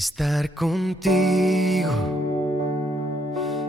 Estar contigo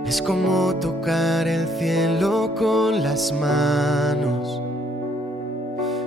es como tocar el cielo con las manos,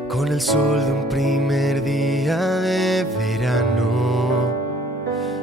con el sol de un primer día de verano.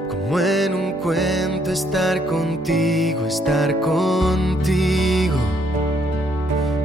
Como en un cuento estar contigo, estar contigo,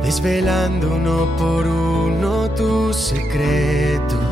desvelando uno por uno tus secretos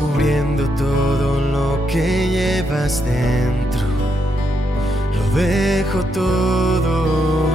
descubriendo todo lo que llevas dentro. Lo dejo todo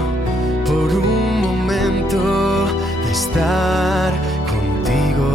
por un momento de estar contigo.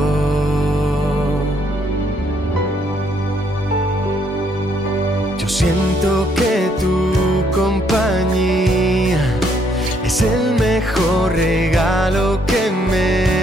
Yo siento que tu compañía es el mejor regalo que me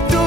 de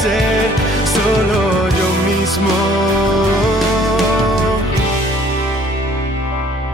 ser solo yo mismo.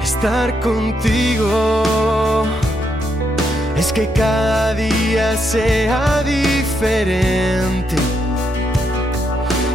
Estar contigo es que cada día sea diferente.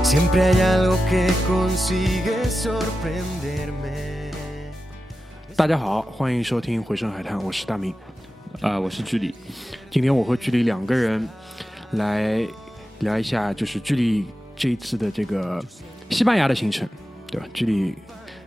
Siempre hay algo que consigue sorprenderme. 大家好，欢迎收听《回声海滩》，我是大明。啊、我是居里。今天我和居里两个人来 聊一下，就是距离这一次的这个西班牙的行程，对吧？距离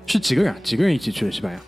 是几个人啊？几个人一起去的西班牙？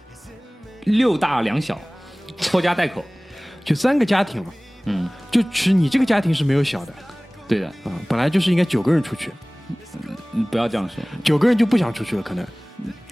六大两小，拖家带口。就三个家庭嘛。嗯，就其实你这个家庭是没有小的对的，啊，本来就是应该九个人出去，嗯，不要这样说，九个人就不想出去了，可能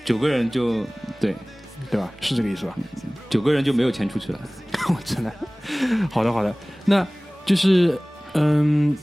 九个人就对，对吧？是这个意思吧？九个人就没有钱出去了。我真的，好的好的，那就是嗯，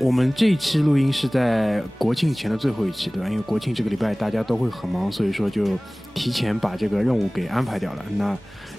我们这一期录音是在国庆前的最后一期，对吧？因为国庆这个礼拜大家都会很忙，所以说就提前把这个任务给安排掉了。那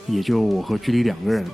也就我和居里两个人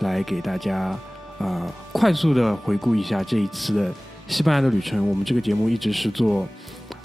来给大家啊、呃快速的回顾一下这一次的西班牙的旅程。我们这个节目一直是做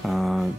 啊、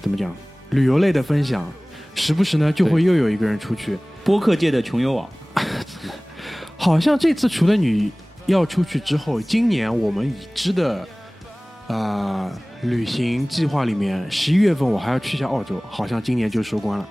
怎么讲旅游类的分享，时不时呢就会又有一个人出去。播客界的穷游网，好像这次除了你要出去之后，今年我们已知的啊、旅行计划里面，十一月份我还要去一下澳洲，好像今年就收官了。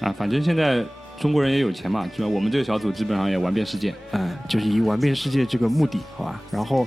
啊，反正现在中国人也有钱嘛，就我们这个小组基本上也玩遍世界。嗯，就是以玩遍世界这个目的，好吧？然后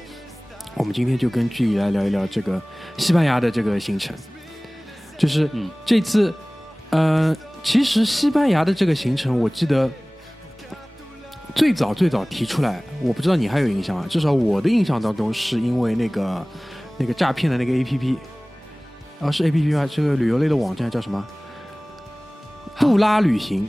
我们今天就跟剧里来聊一聊这个西班牙的这个行程，就是嗯这次，呃，其实西班牙的这个行程，我记得最早最早提出来，我不知道你还有印象啊？至少我的印象当中，是因为那个那个诈骗的那个 A P P，啊，是 A P P 吗？这个旅游类的网站叫什么？布拉旅行，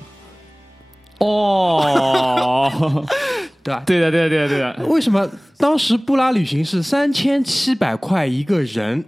哦，对吧？对的，对的，对的，对的。为什么当时布拉旅行是三千七百块一个人，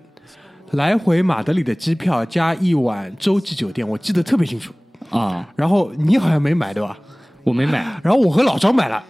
来回马德里的机票加一晚洲际酒店，我记得特别清楚。啊，然后你好像没买对吧？我没买。然后我和老张买了，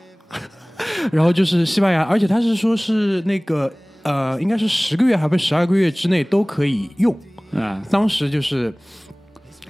然后就是西班牙，而且他是说是那个呃，应该是十个月还不是十二个月之内都可以用。啊，当时就是，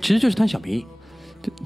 其实就是贪小便宜。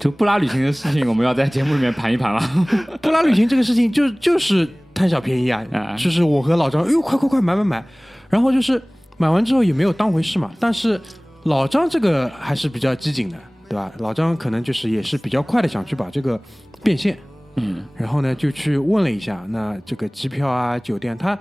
就布拉旅行的事情，我们要在节目里面盘一盘了。布拉旅行这个事情就就是贪小便宜啊啊，就是我和老张，哎呦，快快快买买买，然后就是买完之后也没有当回事嘛。但是老张这个还是比较机警的，对吧？老张可能就是也是比较快的想去把这个变现，嗯，然后呢就去问了一下，那这个机票啊、酒店，他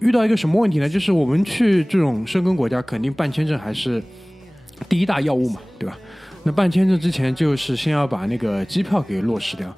遇到一个什么问题呢？就是我们去这种申根国家，肯定办签证还是第一大要务嘛，对吧？那办签证之前，就是先要把那个机票给落实掉。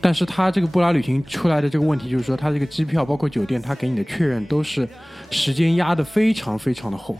但是他这个布拉旅行出来的这个问题，就是说他这个机票包括酒店，他给你的确认都是时间压得非常非常的厚。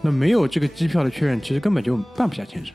那没有这个机票的确认，其实根本就办不下签证。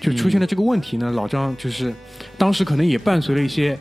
就出现了这个问题呢，老张就是当时可能也伴随了一些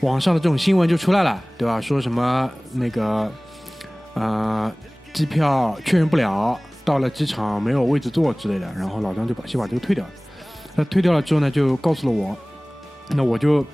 网上的这种新闻就出来了，对吧？说什么那个呃机票确认不了，到了机场没有位置坐之类的，然后老张就把先把这个退掉了。那退掉了之后呢，就告诉了我，那我就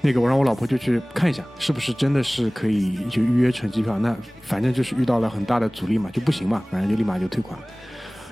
那个我让我老婆就去看一下，是不是真的是可以就预约成机票。那反正就是遇到了很大的阻力嘛，就不行嘛，反正就立马就退款。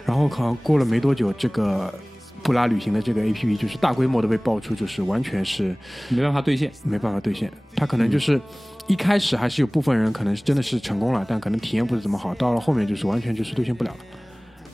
然后好像过了没多久，这个布拉旅行的这个 A P P 就是大规模的被爆出，就是完全是没办法兑现。没办法兑现。它可能就是一开始还是有部分人可能是真的是成功了，但可能体验不是怎么好，到了后面就是完全就是兑现不了了。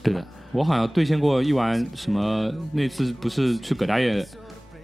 对的，我好像兑现过一晚什么，那次不是去葛大爷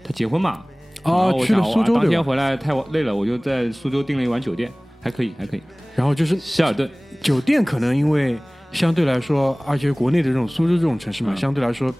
他结婚嘛？哦去了苏州？当天回来太累了，我就在苏州订了一晚酒店，还可以，还可以。然后就是希尔顿，酒店可能因为相对来说，而且国内的这种苏州这种城市嘛，嗯相对来说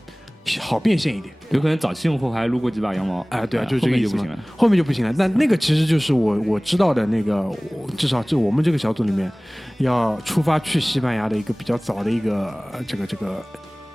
好变现一点。有可能早期用户还撸过几把羊毛。哎，对啊，呃就是这个意思嘛后面就不行了。那那个其实就是我我知道的那个，我至少就我们这个小组里面要出发去西班牙的一个比较早的一个呃这个这个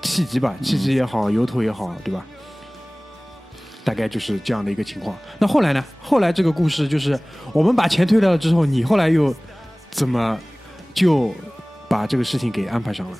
契机吧，契机也好，由头也好，对吧？大概就是这样的一个情况。那后来呢？后来这个故事就是我们把钱退掉了之后，你后来又怎么就把这个事情给安排上了？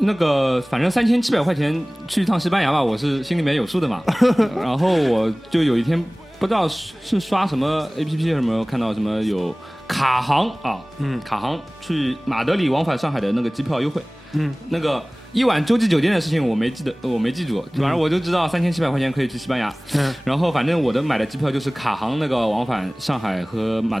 那个反正三千七百块钱去一趟西班牙吧，我是心里面有数的嘛。然后我就有一天不知道是是刷什么 A P P 什么，看到什么有卡航啊，嗯。卡航去马德里往返上海的那个机票优惠，嗯，那个一晚洲际酒店的事情我没记得，我没记住，反正我就知道三千七百块钱可以去西班牙。嗯。然后反正我的买的机票就是卡航那个往返上海和马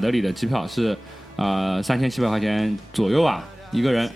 德里的机票是呃三千七百块钱左右啊一个人。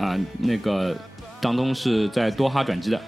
啊、那个当中是在多哈转机的，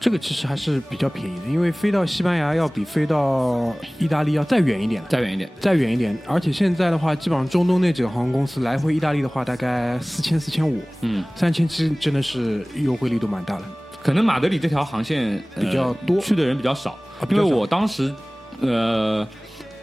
这个其实还是比较便宜的，因为飞到西班牙要比飞到意大利要再远一点了。再远一点。再远一点，而且现在的话，基本上中东那几个航空公司来回意大利的话，大概四千、四千五、嗯，三千七，真的是优惠力度蛮大的。可能马德里这条航线、呃比较多去的人比较少，比较少因为我当时呃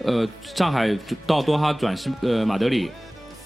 呃上海到多哈转西呃马德里，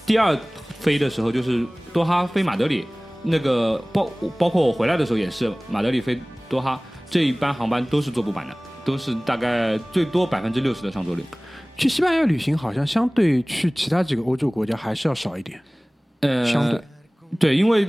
第二飞的时候就是多哈飞马德里，那个包包括我回来的时候也是马德里飞多哈这一班航班都是坐不满的，都是大概最多百分之六十的上座率。去西班牙旅行好像相对去其他几个欧洲国家还是要少一点，呃，相对对，因为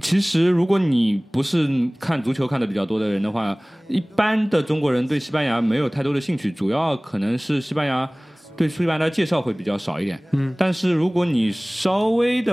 其实如果你不是看足球看的比较多的人的话，一般的中国人对西班牙没有太多的兴趣，主要可能是西班牙对西班牙的介绍会比较少一点。嗯，但是如果你稍微的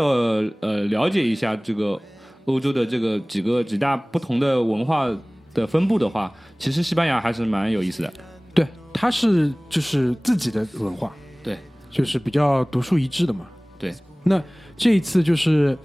呃了解一下这个欧洲的这个几个几大不同的文化的分布的话，其实西班牙还是蛮有意思的。对，它是就是自己的文化，对，就是比较独树一帜的嘛。对，那这一次就是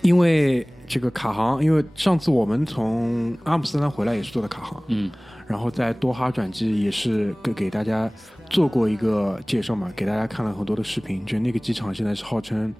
因为这个卡航，因为上次我们从阿姆斯特丹回来也是坐的卡航，嗯，然后在多哈转机也是给给大家做过一个介绍嘛，给大家看了很多的视频，就那个机场现在是号称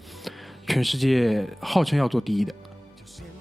全世界号称要做第一的，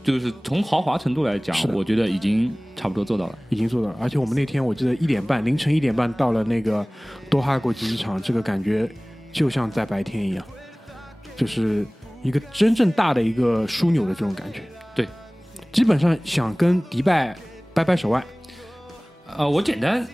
就是从豪华程度来讲是，我觉得已经差不多做到了。已经做到了。而且我们那天我记得一点半，凌晨一点半到了那个多哈国际机场，这个感觉就像在白天一样，就是一个真正大的一个枢纽的这种感觉。对，基本上想跟迪拜掰掰手腕。呃，我简单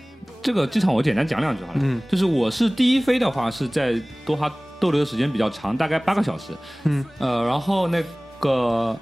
这个机场我简单讲两句好了。嗯就是我是第一飞的话是在多哈逗留的时间比较长，大概八个小时。嗯呃，然后那个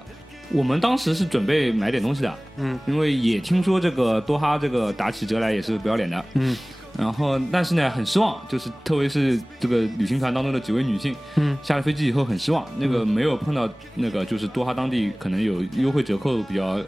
我们当时是准备买点东西的，嗯因为也听说这个多哈这个打起折来也是不要脸的。嗯然后但是呢很失望，就是特别是这个旅行团当中的几位女性嗯下了飞机以后很失望，那个没有碰到那个就是多哈当地可能有优惠折扣比较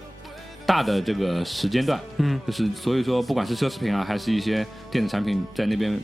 大的这个时间段。嗯就是所以说，不管是奢侈品啊，还是一些电子产品，在那边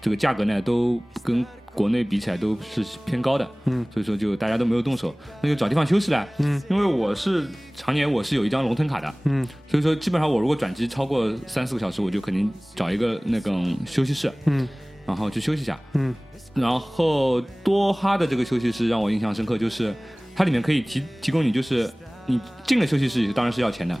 这个价格呢，都跟国内比起来都是偏高的。嗯所以说就大家都没有动手，那就找地方休息了。嗯因为我是常年我是有一张龙腾卡的，嗯所以说基本上我如果转机超过三四个小时，我就肯定找一个那种休息室，嗯然后去休息一下。嗯然后多哈的这个休息室让我印象深刻，就是它里面可以提提供你，就是你进了休息室当然是要钱的，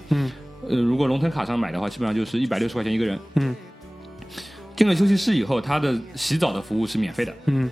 嗯呃，如果龙腾卡上买的话，基本上就是一百六十块钱一个人。嗯进了休息室以后，他的洗澡的服务是免费的。嗯。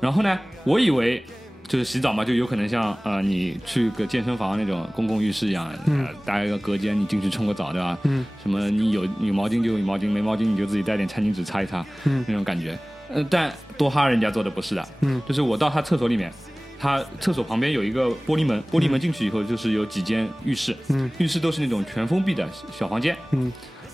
然后呢，我以为就是洗澡嘛，就有可能像呃你去个健身房那种公共浴室一样，嗯。呃搭一个隔间，你进去冲个澡，对吧？嗯。什么你有有毛巾就有毛巾，没毛巾你就自己带点餐巾纸擦一擦，嗯。那种感觉。呃，但多哈人家做的不是的，嗯。就是我到他厕所里面，他厕所旁边有一个玻璃门，玻璃门进去以后就是有几间浴室，嗯。浴室都是那种全封闭的小房间，嗯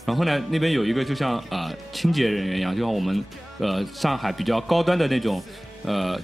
然后呢，那边有一个就像呃清洁人员一样，就像我们呃上海比较高端的那种呃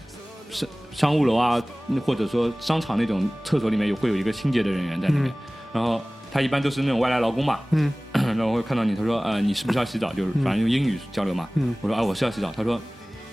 商商务楼啊，或者说商场那种厕所里面有会有一个清洁的人员在那边，嗯。然后他一般都是那种外来劳工嘛，嗯。然后会看到你，他说呃你是不是要洗澡？就是反正用英语交流嘛，嗯，我说啊我是要洗澡，他说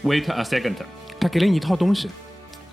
wait a second，他给了你一套东西，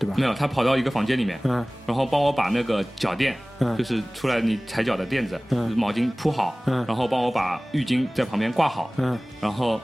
对吧？没？有，他跑到一个房间里面，嗯。然后帮我把那个脚垫，嗯。就是出来你踩脚的垫子，嗯。毛巾铺好，嗯。然后帮我把浴巾在旁边挂好，嗯。然后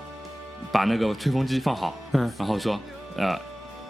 把那个吹风机放好，嗯。然后说呃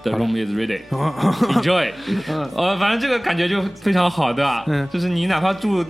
，the room is ready。哦。Enjoy，嗯。呃，反正这个感觉就非常好，对吧？嗯。就是你哪怕住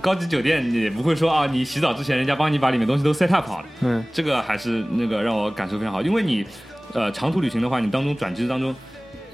高级酒店，你也不会说啊，你洗澡之前人家帮你把里面东西都 set up 好了，嗯。这个还是那个让我感受非常好，因为你呃长途旅行的话，你当中转机当中，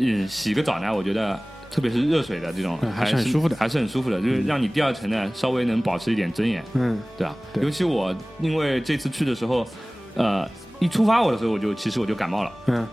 嗯，洗个澡呢，我觉得特别是热水的这种，嗯还还是很舒服的还是很舒服的，就是让你第二层呢稍微能保持一点尊严，嗯对啊。对？尤其我因为这次去的时候，呃，一出发我的时候我就其实我就感冒了，嗯。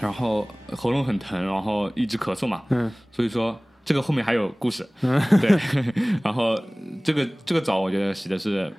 然后喉咙很疼，然后一直咳嗽嘛，嗯。所以说这个后面还有故事，嗯对，然后这个这个澡我觉得洗的是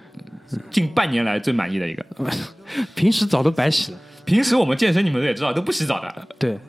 近半年来最满意的一个。平时澡都白洗了，平时我们健身你们也知道都不洗澡的，对，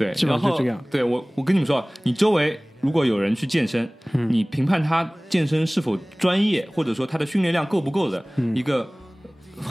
对，基本上然后就这样对我我跟你们说，你周围如果有人去健身，嗯你评判他健身是否专业，或者说他的训练量够不够的嗯一个。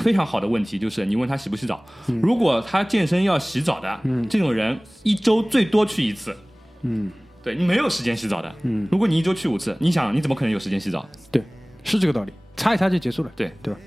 非常好的问题就是你问他洗不洗澡，嗯如果他健身要洗澡的，这种人一周最多去一次，嗯对你没有时间洗澡的。嗯，如果你一周去五次，你想你怎么可能有时间洗澡？对，是这个道理，擦一擦就结束了，对对吧？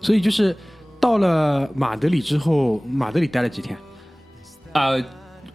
所以就是到了马德里之后，马德里待了几天？呃，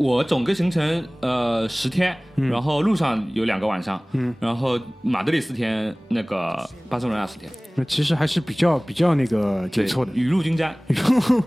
我整个行程呃十天，然后路上有两个晚上，嗯，然后马德里四天，那个巴塞罗那四天，那其实还是比较比较那个紧凑的。雨露均沾，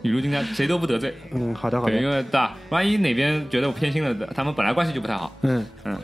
雨露均沾，谁都不得罪。嗯，好的好的，因的，为大，万一哪边觉得我偏心了，他们本来关系就不太好。嗯嗯。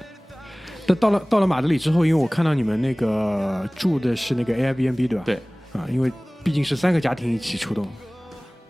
那到了到了马德里之后，因为我看到你们那个住的是那个 Airbnb 对吧？对。啊，因为毕竟是三个家庭一起出动，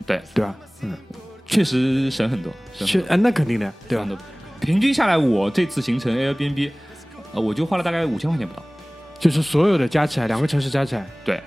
对，对吧？嗯，确实省很多，省很是啊，那肯定的，对吧？平均下来，我这次行程 Airbnb，呃，我就花了大概五千块钱不到。就是所有的加起来，两个城市加起来，对，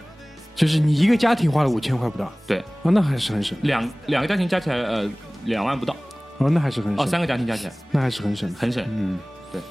就是你一个家庭花了五千块不到，对，哦，那还是很省，两两个家庭加起来，呃，两万不到。哦，那还是很哦，省，三个家庭加起来。那还是很省，很省。嗯。对。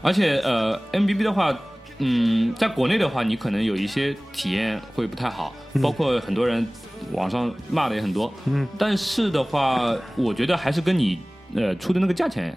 而且呃，M B B 的话，嗯，在国内的话，你可能有一些体验会不太好，包括很多人网上骂的也很多。嗯，但是的话，我觉得还是跟你呃出的那个价钱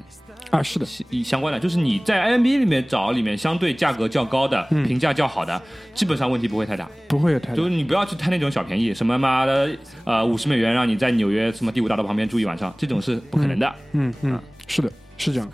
啊，是的，相相关的，就是你在 i m b 里面找里面相对价格较高的、嗯评价较好的，基本上问题不会太大。不会有太大就是你不要去贪那种小便宜，什么妈的呃五十美元让你在纽约什么第五大道旁边住一晚上，这种是不可能的。嗯嗯，是的，是这样。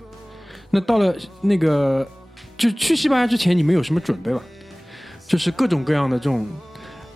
那到了那个，就去西班牙之前，你们有什么准备吧？就是各种各样的这种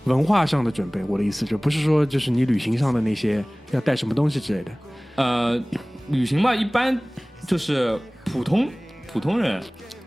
文化上的准备。我的意思就不是说就是你旅行上的那些要带什么东西之类的。呃，旅行嘛，一般就是普通普通人，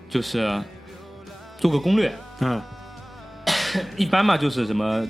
就是做个攻略，嗯 一般嘛就是什么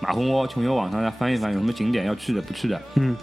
马蜂窝、穷游网上要翻一翻，有什么景点要去的、不去的，嗯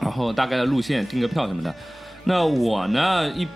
然后大概的路线订个票什么的。那我呢，一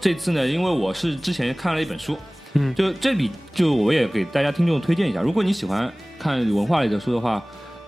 这次呢，因为我是之前看了一本书，嗯就这里就我也给大家听众推荐一下，如果你喜欢看文化类的书的话，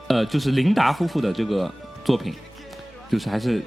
呃，就是琳达夫妇的这个作品，就是还是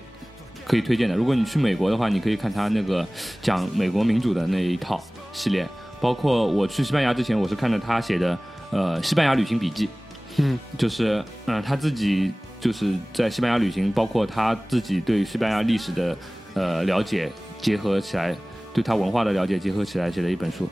可以推荐的。如果你去美国的话，你可以看他那个讲美国民主的那一套系列，包括我去西班牙之前，我是看着他写的呃西班牙旅行笔记，嗯就是嗯、呃他自己就是在西班牙旅行，包括他自己对西班牙历史的呃了解结合起来，对他文化的了解结合起来写的一本书。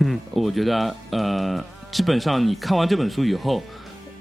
嗯我觉得呃，基本上你看完这本书以后，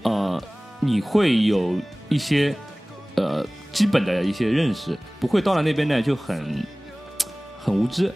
呃，你会有一些呃基本的一些认识，不会到了那边呢就很很无知，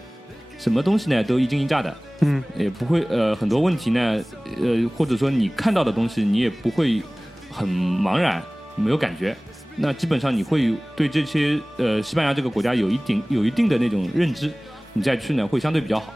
什么东西呢都一惊一乍的，嗯也不会呃很多问题呢，呃或者说你看到的东西你也不会很茫然，没有感觉，那基本上你会对这些呃西班牙这个国家有一定有一定的那种认知，你再去呢会相对比较好。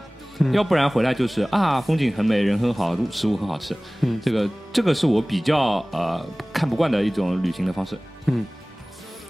要不然回来就是啊，风景很美，人很好，食物很好吃。嗯。这个这个是我比较呃看不惯的一种旅行的方式。嗯。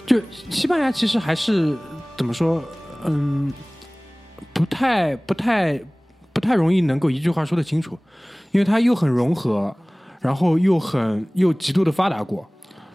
就西班牙其实还是怎么说，嗯，不太不太不太容易能够一句话说得清楚，因为它又很融合，然后又很又极度的发达过，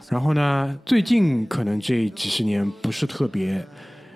然后呢，最近可能这几十年不是特别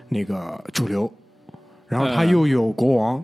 那个主流，然后它呃。又有国王，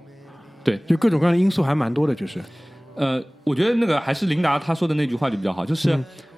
对，就各种各样的因素还蛮多的，就是，呃，我觉得那个还是琳达她说的那句话就比较好，就是，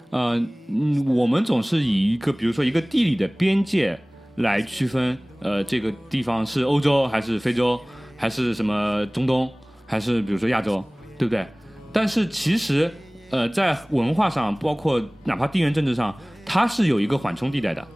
呃，嗯，我们总是以一个比如说一个地理的边界来区分，呃，这个地方是欧洲还是非洲，还是什么中东，还是比如说亚洲，对不对？但是其实，呃，在文化上，包括哪怕地缘政治上，它是有一个缓冲地带的。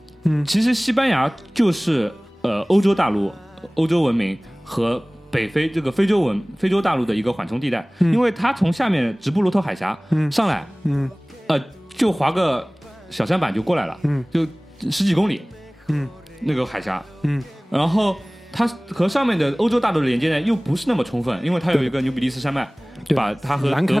嗯其实西班牙就是呃欧洲大陆、欧洲文明和北非这个非洲文非洲大陆的一个缓冲地带，因为它从下面直布罗陀海峡嗯。上来，嗯。呃，就划个小舢板就过来了，嗯。就十几公里嗯。那个海峡，嗯。然后它和上面的欧洲大陆的连接呢又不是那么充分，因为它有一个牛比利斯山脉，把它和德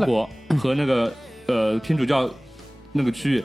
国和那个呃天主教那个区域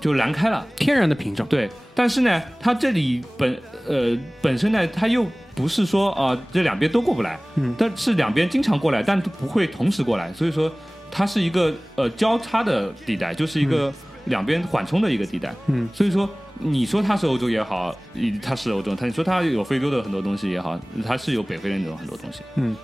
就拦开了。天然的屏障，对，但是呢，它这里本呃本身呢，它又不是说啊、这两边都过不来，嗯但是两边经常过来，但不会同时过来，所以说它是一个呃交叉的地带，就是一个两边缓冲的一个地带。嗯所以说你说它是欧洲也好，它是欧洲，它你说它有非洲的很多东西也好，它是有北非的那种很多东西。嗯，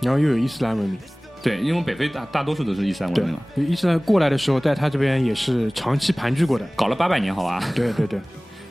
然后又有伊斯兰文明。对，因为北非大大多数都是伊斯兰文明嘛，，伊斯兰过来的时候，在他这边也是长期盘踞过的。搞了八百年，好吧？对对对，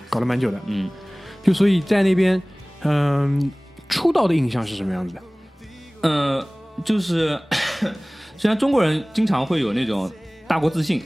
搞了蛮久的。嗯。就所以在那边，嗯，出道的印象是什么样子的？呃，就是 虽然中国人经常会有那种大国自信，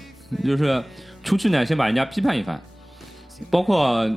就是出去呢先把人家批判一番，包括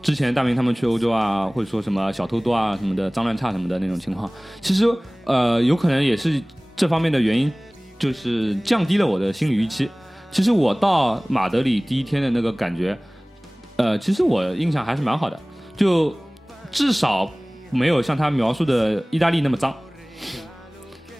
之前大明他们去欧洲啊，或者说什么小偷多啊什么的，脏乱差什么的那种情况，其实呃有可能也是这方面的原因，就是降低了我的心理预期。其实我到马德里第一天的那个感觉，呃，其实我印象还是蛮好的，就至少没有像他描述的意大利那么脏。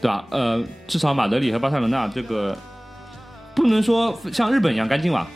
对吧？呃，至少马德里和巴塞罗那这个不能说像日本一样干净吧，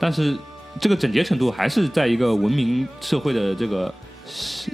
但是这个整洁程度还是在一个文明社会的这个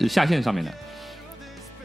下限上面的。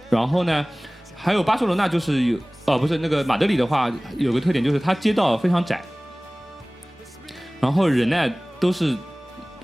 然后呢，还有巴塞罗那就是有，呃，不是那个马德里的话，有个特点就是它街道非常窄，然后人呢都是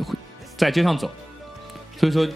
会在街上走，所以说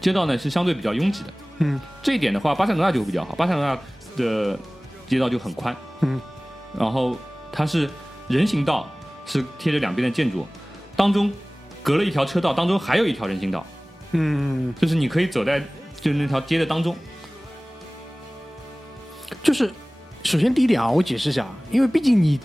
街道呢是相对比较拥挤的。嗯，这一点的话，巴塞罗那就比较好，巴塞罗那的街道就很宽，嗯，然后它是人行道，是贴着两边的建筑，当中隔了一条车道，当中还有一条人行道，嗯，就是你可以走在就是那条街的当中。就是首先第一点啊，我解释一下啊，因为毕竟你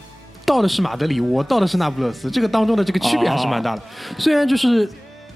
到的是马德里，我到的是那不勒斯，这个当中的这个区别还是蛮大的。虽然就是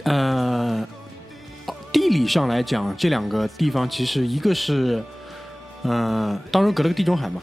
呃，地理上来讲，这两个地方其实一个是呃，当中隔了个地中海嘛，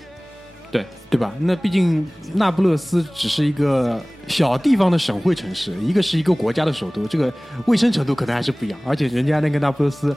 对对吧？那毕竟那不勒斯只是一个小地方的省会城市，一个是一个国家的首都，这个卫生程度可能还是不一样。而且人家那个那不勒斯，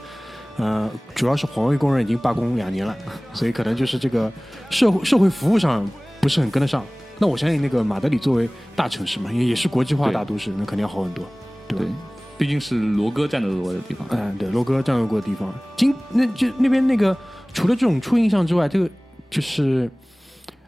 呃，主要是环卫工人已经罢工两年了，所以可能就是这个社会社会服务上不是很跟得上。那我相信那个马德里作为大城市嘛，也也是国际化大都市，那肯定要好很多，对吧？对，毕竟是罗哥战斗过的地方。嗯，对，罗哥占有过的地方，经那就那边那个，除了这种初印象之外，这个就是，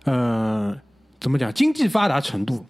呃，怎么讲，经济发达程度，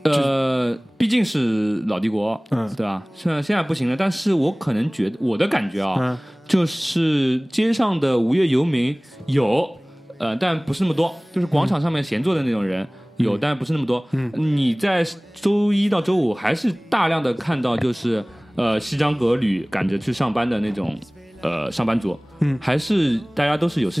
呃，毕竟是老帝国，嗯对吧？虽然现在不行了，但是我可能觉得我的感觉啊，嗯就是街上的无业游民有，呃，但不是那么多，就是广场上面闲坐的那种人。有，但不是那么多。嗯，你在周一到周五还是大量的看到，就是呃西装革履赶着去上班的那种呃上班族。嗯。还是大家都是有事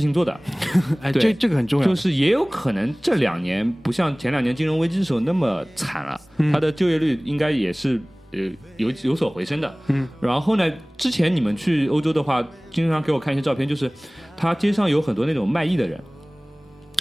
情做的。哎，对。这这个很重要，就是也有可能这两年不像前两年金融危机的时候那么惨了，嗯。它的就业率应该也是呃有有所回升的。嗯，然后呢，之前你们去欧洲的话，经常给我看一些照片，就是他街上有很多那种卖艺的人，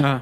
啊，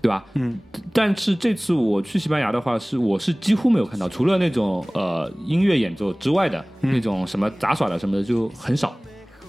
对吧？嗯但是这次我去西班牙的话，是我是几乎没有看到，除了那种呃音乐演奏之外的、嗯那种什么杂耍的什么的就很少，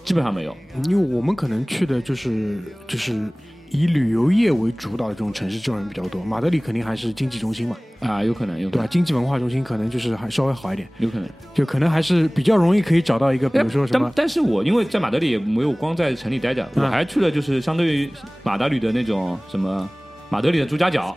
基本上没有。因为我们可能去的就是就是以旅游业为主导的这种城市，这种人比较多。马德里肯定还是经济中心嘛，啊，有可能，有可对吧？能，经济文化中心可能就是还稍微好一点，有可能。就可能还是比较容易可以找到一个，比如说什么但但是我因为在马德里也没有光在城里待着，嗯我还去了就是相对于马德里的那种什么马德里的朱家角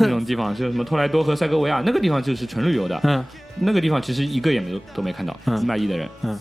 那种地方，就是什么托莱多和塞戈维亚那个地方就是纯旅游的，嗯，那个地方其实一个也没有都没看到、嗯卖艺的人，嗯，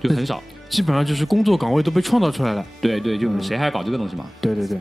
就很少。基本上就是工作岗位都被创造出来了。对对，就谁还搞这个东西嘛？对对对。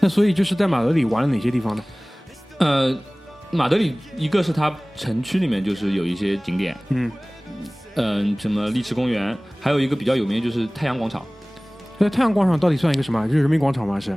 那所以就是在马德里玩了哪些地方呢？呃，马德里一个是它城区里面就是有一些景点，嗯，嗯、什么丽池公园，还有一个比较有名的就是太阳广场。那太阳广场到底算一个什么？就是人民广场吗？是？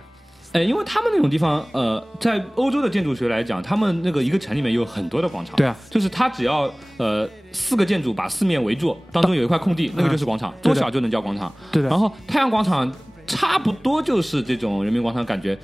哎，因为他们那种地方，呃，在欧洲的建筑学来讲，他们那个一个城里面有很多的广场。对啊，就是它只要呃四个建筑把四面围住，当中有一块空地，那个就是广场，多小就能叫广场。对的然。后太阳广场差不多就是这种人民广场感觉，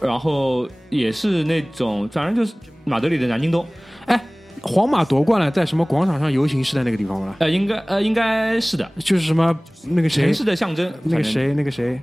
然后也是那种，反正就是马德里的南京东。哎皇马夺冠了，在什么广场上游行是在那个地方吗？呃，应该呃应该是的，就是什么那个谁城，市的象征。那个谁，那个谁，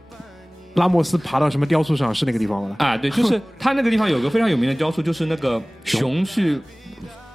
拉莫斯爬到什么雕塑上是那个地方吗？啊，对，就是 他那个地方有个非常有名的雕塑，就是那个熊去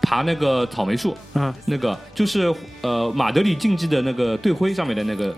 爬那个草莓树，啊，那个就是呃马德里竞技的那个队徽上面的那个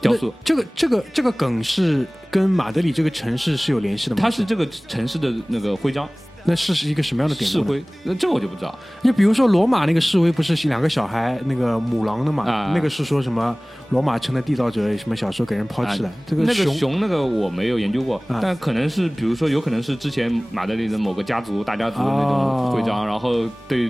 雕塑。这个这个这个梗是跟马德里这个城市是有联系的吗？它是这个城市的那个徽章那是是一个什么样的典故呢？威，那这我就不知道。就比如说罗马那个示威不是两个小孩那个母狼的嘛？啊那个是说什么罗马城的缔造者什么小时候给人抛弃了？这个那个熊熊那个我没有研究过，啊但可能是比如说有可能是之前马德里的某个家族大家族的那哦种徽章，然后对于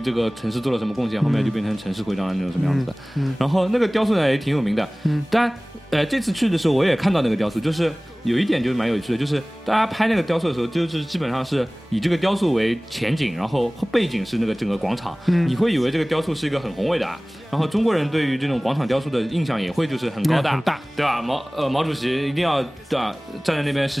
这个城市做了什么贡献，后面就变成城市徽章的那种什么样子的。然后那个雕塑呢也挺有名的，嗯，但呃这次去的时候我也看到那个雕塑，就是有一点就是蛮有趣的，就是大家拍那个雕塑的时候，就是基本上是以这个雕塑为前景，然后背景是那个整个广场，嗯你会以为这个雕塑是一个很宏伟的啊，然后中国人对于这种广场雕塑的印象也会就是很高大，很大，对吧？毛呃毛主席一定要对吧？站在那边十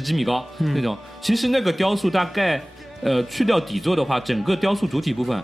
几米高、嗯那种。其实那个雕塑大概呃去掉底座的话，整个雕塑主体部分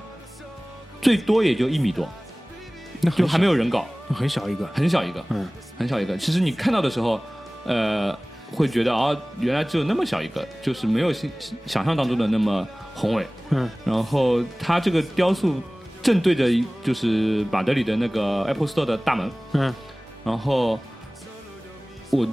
最多也就一米多，就还没有有人搞，很小一个，很小一个，嗯很小一个。其实你看到的时候，呃，会觉得啊，原来只有那么小一个，就是没有想想象当中的那么宏伟。嗯。然后它这个雕塑正对着就是马德里的那个 Apple Store 的大门，嗯。然后我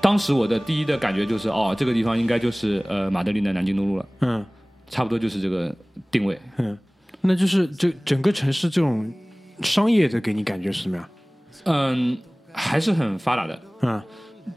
当时我的第一的感觉就是，哦，这个地方应该就是呃马德里的南京东路了，嗯。差不多就是这个定位。嗯，那就是这整个城市这种商业的给你感觉是什么样？嗯，还是很发达的，嗯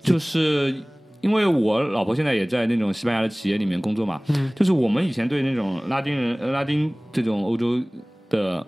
就是因为我老婆现在也在那种西班牙的企业里面工作嘛，嗯就是我们以前对那种拉丁人、呃拉丁这种欧洲的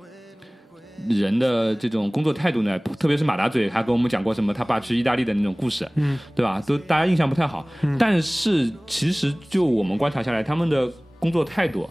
人的这种工作态度呢，特别是马达嘴他跟我们讲过什么他爸去意大利的那种故事，嗯对吧？都大家印象不太好。但是其实就我们观察下来，他们的工作态度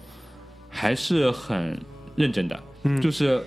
还是很认真的。嗯就是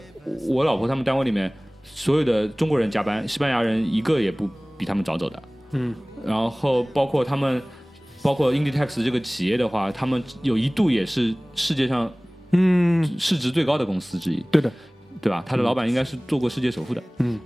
我老婆他们单位里面所有的中国人加班，西班牙人一个也不比他们早走的。嗯然后包括他们，包括 Inditex 这个企业的话，他们有一度也是世界上嗯，市值最高的公司之一，对的，对吧？他的老板应该是做过世界首富的。嗯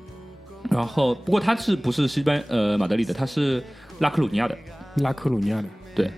然后，不过他是不是西班呃马德里的？他是拉克鲁尼亚的。拉克鲁尼亚的，对，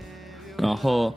然后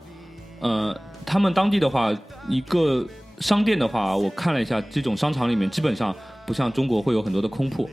呃，他们当地的话，一个商店的话，我看了一下，这种商场里面基本上不像中国会有很多的空铺，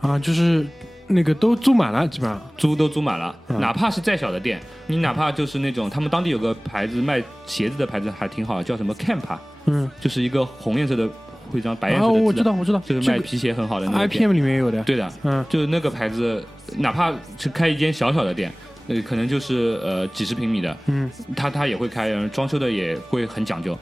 啊，就是那个都租满了，基本上，租都租满了，嗯。哪怕是再小的店，你哪怕就是那种他们当地有个牌子卖鞋子的牌子还挺好，叫什么 Camp，啊嗯，就是一个红颜色的徽章，白颜啊，色的字，我知道，我知道，就是卖皮鞋很好的那个店。IPM 里面有的，对的，嗯。就是那个牌子，哪怕是开一间小小的店，呃，可能就是呃几十平米的，嗯。他他也会开，然后装修的也会很讲究，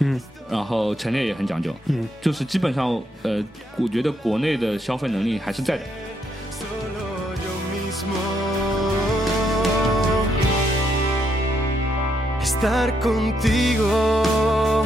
嗯。然后陈列也很讲究，嗯，就是基本上呃，我觉得国内的消费能力还是在的。Solo yo mismo. Estar contigo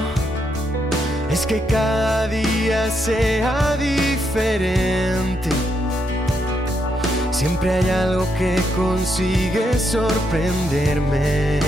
es que cada día sea diferente. Siempre hay algo que consigue sorprenderme.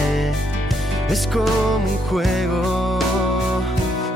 Es como un juego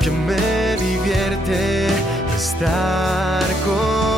que me divierte estar contigo.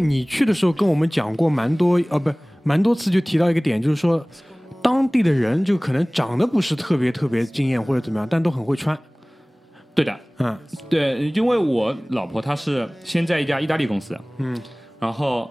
为你去的时候跟我们讲过蛮多，呃，不，蛮多次就提到一个点，就是说当地的人就可能长得不是特别特别惊艳或者怎么样，但都很会穿。对的，嗯对，因为我老婆她是先在一家意大利公司，嗯然后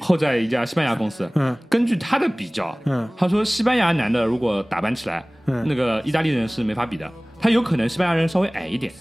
后在一家西班牙公司。嗯根据她的比较，嗯她说西班牙男的如果打扮起来，嗯那个意大利人是没法比的。他有可能西班牙人稍微矮一点，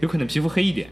有可能皮肤黑一点，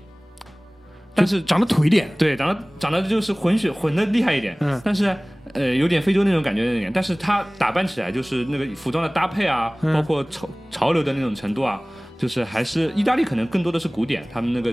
但是长得土一点。对长得长得就是混血混的厉害一点，嗯但是呃有点非洲那种感觉那点，但是他打扮起来就是那个服装的搭配啊，嗯包括潮潮流的那种程度啊，就是还是意大利可能更多的是古典，他们那个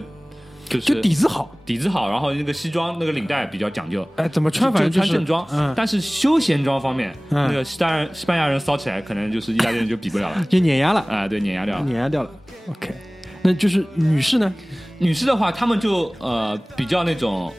就是就底子好，底子好，然后那个西装那个领带比较讲究。哎，怎么穿反正就是穿正装，嗯，但是休闲装方面，嗯那个西班牙人西班牙人骚起来，可能就是意大利人就比不了了，就碾压了，啊、对，碾压掉了。碾压掉了。OK，那就是女士呢？女士的话，她们就呃比较那种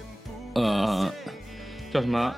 呃叫什么？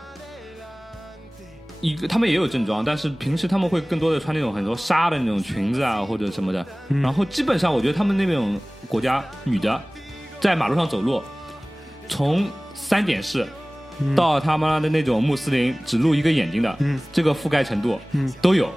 一个她们也有正装，但是平时他们会更多的穿那种很多纱的那种裙子啊或者什么的。嗯然后基本上我觉得他们那种国家女的在马路上走路，从三点式到他妈的那种穆斯林只露一个眼睛的，嗯这个覆盖程度嗯都有。嗯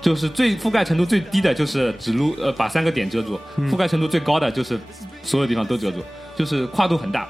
就是最覆盖程度最低的，就是只露呃把三个点遮住；嗯覆盖程度最高的，就是所有地方都遮住，就是跨度很大。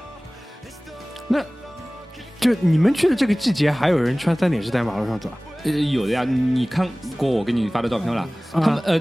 那就你们去的这个季节，还有人穿三点式在马路上走啊？呃，有的呀，你看过我给你发的照片了？啊他们呃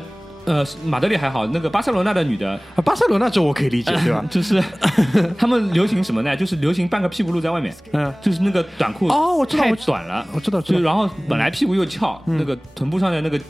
呃，马德里还好，那个巴塞罗那的女的，啊，巴塞罗那这我可以理解，对吧？就是 他们流行什么呢？就是流行半个屁股露在外面，嗯，就是那个短裤哦我知道太我短了，我知道。就然后本来屁股又翘，那个臀部上的那个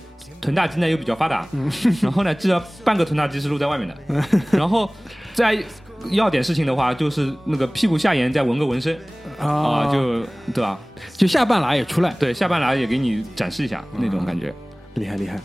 臀大肌呢又比较发达，然后呢，至少半个臀大肌是露在外面的，然后再要点事情的话，就是那个屁股下沿再纹个纹身啊，啊，就对吧？就下半拉也出来，对，下半拉也给你展示一下那种感觉。厉害厉害。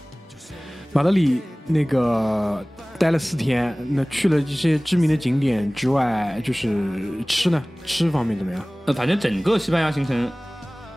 马德里那个待了四天，那去了一些知名的景点之外，就是吃呢，吃方面怎么样？呃，反正整个西班牙行程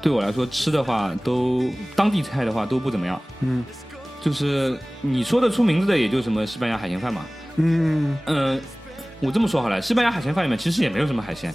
对我来说，吃的话都当地菜的话都不怎么样。嗯就是你说得出名字的，也就什么西班牙海鲜饭嘛。嗯嗯，我这么说好了，西班牙海鲜饭里面其实也没有什么海鲜，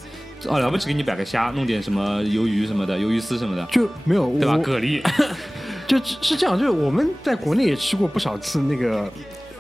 哦，了不起给你摆个虾，弄点什么鱿鱼什么的，鱿鱼丝什么的，就没有对吧？蛤蜊，就是是这样，就是我们在国内也吃过不少次那个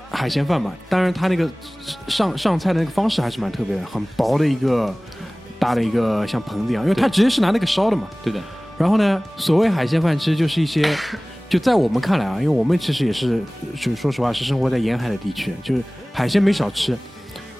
海鲜饭嘛，当然它那个上上菜的那个方式还是蛮特别的，很薄的一个大的一个像盆子一样，因为它直接是拿那个烧的嘛。对的，然后呢，所谓海鲜饭其实就是一些，就在我们看来啊，因为我们其实也是，就是说实话是生活在沿海的地区，就是海鲜没少吃。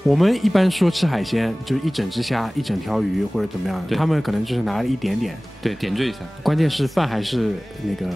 我们一般说吃海鲜，就是一整只虾、一整条鱼或者怎么样，他们可能就是拿了一点点，对，点缀一下。关键是饭还是那个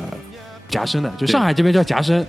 夹生的，就对上海这边叫夹生，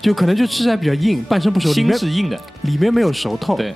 就可能就吃起来比较硬，半生不熟，里心面是硬的，里面没有熟透。对，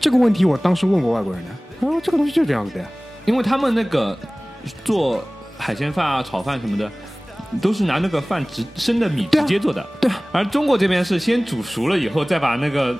这个问题我当时问过外国人的，他说这个东西就是这样子的呀。因为他们那个做海鲜饭啊、炒饭什么的，都是拿那个饭直生的米对啊直接做的。对啊，而中国这边是先煮熟了以后，再把那个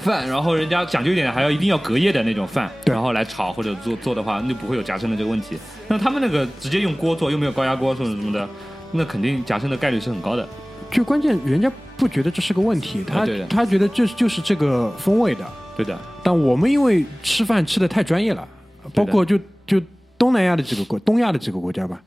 饭，然后人家讲究一点，还要一定要隔夜的那种饭，对然后来炒或者做做的话，那不会有夹生的这个问题。那他们那个直接用锅做，又没有高压锅什么什么的，那肯定夹生的概率是很高的。就关键人家不觉得这是个问题，他、他觉得这就是这个风味的。对的，但我们因为吃饭吃的太专业了，包括就就东南亚的几个国，东亚的几个国家吧，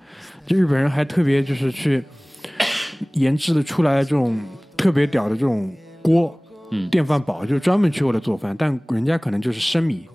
就日本人还特别就是去研制的出来这种特别屌的这种锅，嗯电饭煲，就是专门去为了做饭，但人家可能就是生米。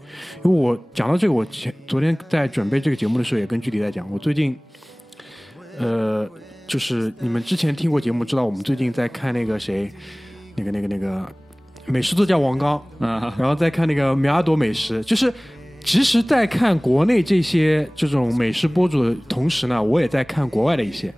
因为我讲到这个，我前昨天在准备这个节目的时候也跟具体在讲，我最近，呃，就是你们之前听过节目知道，我们最近在看那个谁，那个那个那个美食作家王刚，啊，然后再看那个米阿朵美食，就是其实，在看国内这些这种美食博主的同时呢，我也在看国外的一些。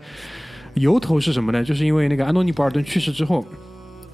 由头是什么呢？就是因为那个安东尼·博尔顿去世之后，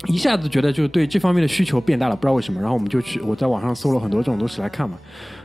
一下子觉得就对这方面的需求变大了，不知道为什么。然后我们就去我在网上搜了很多这种东西来看嘛。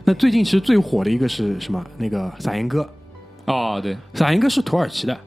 那最近其实最火的一个是什么？那个撒盐哥，哦，对，撒盐哥是土耳其的，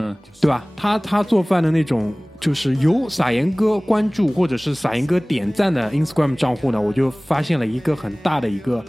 嗯，对吧？他他做饭的那种，就是有撒盐哥关注或者是撒盐哥点赞的 Instagram 账户呢，我就发现了一个很大的一个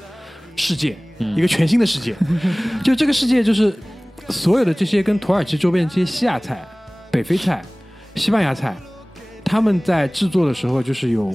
世界，一个全新的世界。就这个世界，就是所有的这些跟土耳其周边的这些西亚菜、北非菜、西班牙菜，他们在制作的时候就是有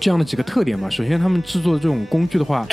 这样的几个特点吧。首先，他们制作的这种工具的话，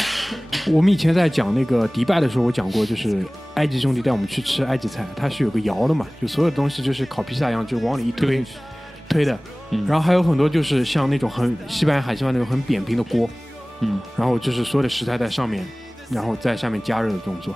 我们以前在讲那个迪拜的时候，我讲过，就是埃及兄弟带我们去吃埃及菜，它是有个窑的嘛，就所有东西就是烤披萨一样，就往里一推推的。嗯然后还有很多就是像那种很西班牙海鲜饭那种很扁平的锅，嗯，然后就是所有的食材在上面，然后在下面加热的动作，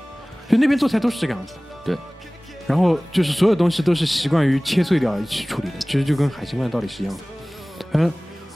就那边做菜都是这个样子的。对。然后就是所有东西都是习惯于切碎掉一起处理的，其实就跟海鲜饭道理是一样的。嗯，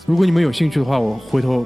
如果你们有兴趣的话，我回头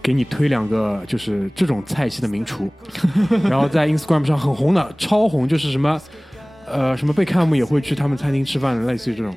给你推两个就是这种菜系的名厨，然后在 Instagram 上很红的，超红，就是什么呃什么贝克汉姆也会去他们餐厅吃饭的，类似于这种。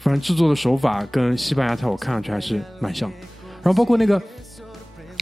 反正制作的手法跟西班牙菜我看上去还是蛮像的。然后包括那个，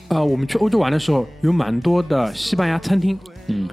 呃，我们去欧洲玩的时候，有蛮多的西班牙餐厅，嗯，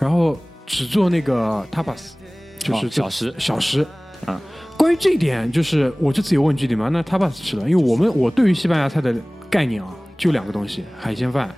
然后只做那个 tapas，就是哦小食小食。啊，关于这一点，就是我这次有问具体嘛，那 tapas 吃了，因为我们我对于西班牙菜的概念啊，就两个东西，海鲜饭，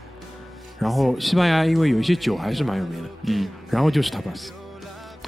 然后西班牙因为有一些酒还是蛮有名的，嗯，然后就是 tapas。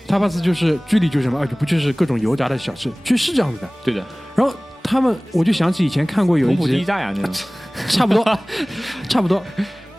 tapas 就是居里就是什么，啊，就不就是各种油炸的小吃，其实是这样子的。对的，然后他们，我就想起以前看过有一集，炸呀那种，差不多，差不多。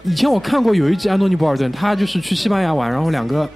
以前我看过有一集安东尼·博尔顿，他就是去西班牙玩，然后两个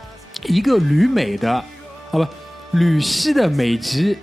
一个旅美的，啊不，旅西的美籍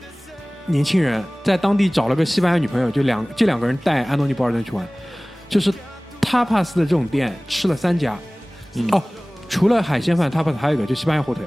年轻人，在当地找了个西班牙女朋友，就两这两个人带安东尼·博尔顿去玩，就是 tapas 的这种店吃了三家，嗯。哦，除了海鲜饭 tapas 还有一个就西班牙火腿，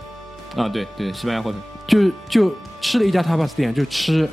啊，对对，西班牙火腿，就就吃了一家 tapas 店，就吃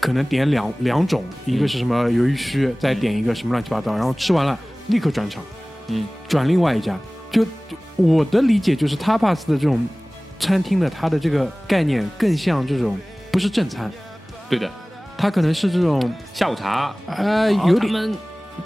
可能点两两种，一个是什么鱿鱼须，再点一个什么乱七八糟，然后吃完了立刻转场，嗯，转另外一家。就就我的理解就是 tapas 的这种餐厅的它的这个概念更像这种不是正餐，对的，它可能是这种下午茶，呃有点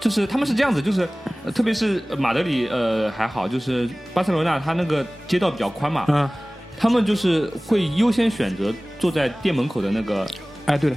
就是他们是这样子，就是、呃特别是马德里呃还好，就是巴塞罗那它那个街道比较宽嘛，嗯。他们就是会优先选择坐在店门口的那个哎对的。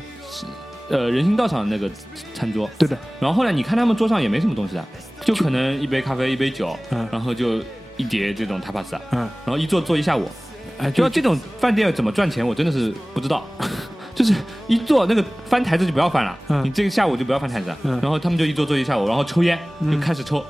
呃人行道上的那个餐桌，对的。然后后来你看他们桌上也没什么东西的，就可能一杯咖啡一杯酒，嗯。然后就一碟这种 tapas，嗯。然后一坐坐一下午，哎就这种饭店怎么赚钱，我真的是不知道。就是一坐那个翻台子就不要翻了，嗯。你这个下午就不要翻台子，嗯。然后他们就一坐坐一下午，然后抽烟就开始抽，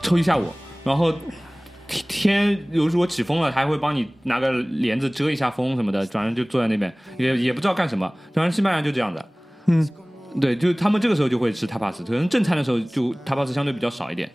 抽一下午，然后天天有如果起风了，还会帮你拿个帘子遮一下风什么的，反正就坐在那边，也也不知道干什么。反正西班牙就这样子，嗯，对，就他们这个时候就会吃 tapas，可能正餐的时候就 tapas 相对比较少一点，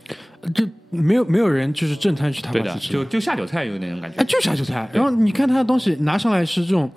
就没有没有人就是正餐去对 tapas 的，吃就就下酒菜有那种感觉哎，，就是下酒菜。然后你看他的东西拿上来是这种，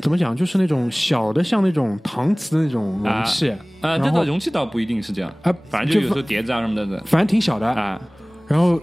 怎么讲？就是那种小的，像那种搪瓷的那种容器，呃，然后这个容器倒不一定是这样，啊，反正就有时候碟子啊什么的反正挺小的。啊，然后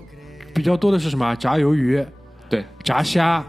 比较多的是什么？炸鱿鱼、对，炸虾，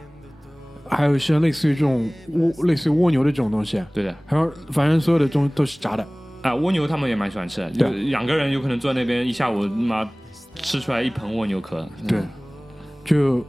还有像类似于这种蜗，类似于蜗牛的这种东西，对的。还有反正所有的东西都是炸的。啊，蜗牛他们也蛮喜欢吃的，对就两个人有可能坐在那边一下午，妈吃出来一盆蜗牛壳。对，就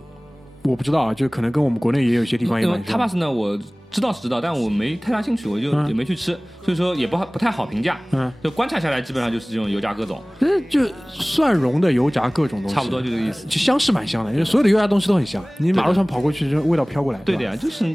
我不知道啊，就可能跟我们国内也有一些地方也因为蛮像。tapas 呢，我知道是知道，但我没太大兴趣，我就嗯也没去吃，所以说也不好不太好评价。嗯，就观察下来，基本上就是这种油炸各种，就是就蒜蓉的油炸各种东西，差不多就这个意思。就香是蛮香的，因为所有的油炸东西都很香。你马路上跑过去，就味道飘过来。对的呀，就是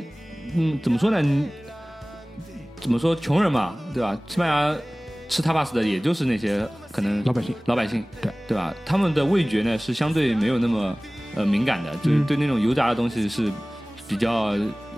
嗯，怎么说呢？怎么说？穷人嘛，对吧？西班牙吃 tapas 的，也就是那些可能老百姓。老百姓，对对吧？他们的味觉呢是相对没有那么呃敏感的，就是嗯对那种油炸的东西是比较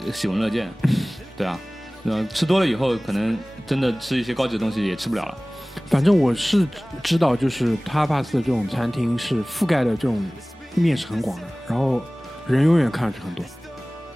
呃喜闻乐见，对啊。呃，吃多了以后，可能真的吃一些高级的东西也吃不了了。反正我是知道，就是 tapas 的这种餐厅是覆盖的这种面是很广的，然后人永远看上去很多。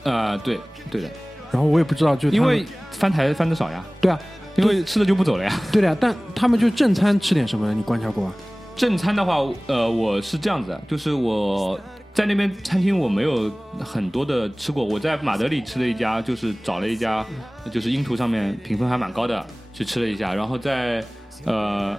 呃，对，对的，然后我也不知道，就因为翻台翻的少呀，对啊，因为吃了就不走了呀。对的呀，但他们就正餐吃点什么呢？你观察过吗？正餐的话，呃，我是这样子的，就是我在那边餐厅我没有很多的吃过，我在马德里吃了一家，就是找了一家，就是英图上面评分还蛮高的，去吃了一下，然后在呃。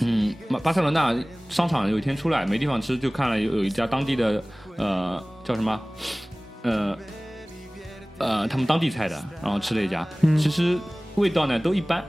嗯，巴巴塞罗那商场有一天出来没地方吃，就看了有有一家当地的呃叫什么呃呃他们当地菜的，然后吃了一家，嗯其实味道呢都一般。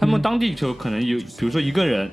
他们当地就可能有，比如说一个人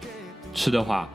吃的话，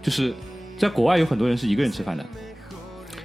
就是在国外有很多人是一个人吃饭的，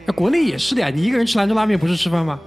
那国内也是的呀，你一个人吃兰州拉面不是吃饭吗？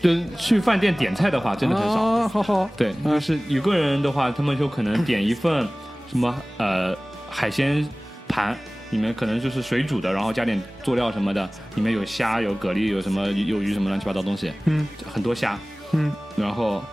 就是去饭店点菜的话真的很少。啊，好好，对，就是一个人的话，他们就可能点一份什么呃海鲜盘，里面可能就是水煮的，然后加点佐料什么的，里面有虾、有蛤蜊、有什么有鱼什么乱七八糟东西，嗯。很多虾，嗯。然后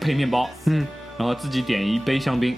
配面包，嗯。然后自己点一杯香槟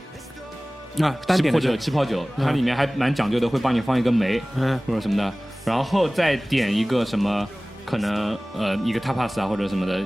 啊，单点或者气泡酒，嗯。它里面还蛮讲究的，会帮你放一个梅嗯。或者什么的，然后再点一个什么可能呃一个 tapas 啊或者什么的，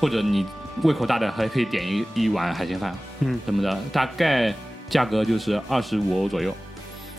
或者你胃口大的还可以点一一碗海鲜饭嗯，什么的，大概价格就是二十五欧左右，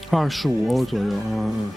二十五欧左右，嗯嗯，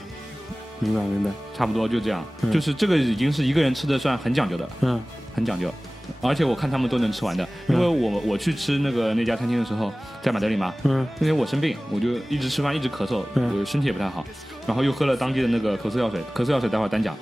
明白明白，差不多就这样。嗯。就是这个已经是一个人吃的算很讲究的了，嗯。很讲究。而且我看他们都能吃完的，嗯。因为我我去吃那个那家餐厅的时候，在马德里嘛，嗯。那天我生病，我就一直吃饭，一直咳嗽，嗯。我身体也不太好，然后又喝了当地的那个咳嗽药水，咳嗽药水待会儿单讲。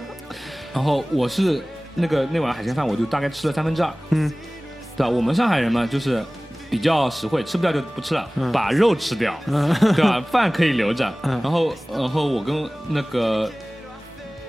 然后我是那个那碗海鲜饭，我就大概吃了三分之二，嗯。对吧？我们上海人嘛，就是比较实惠，吃不掉就不吃了，嗯。把肉吃掉，嗯。对吧？饭可以留着。嗯。然后，然后我跟那个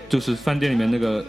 就是饭店里面那个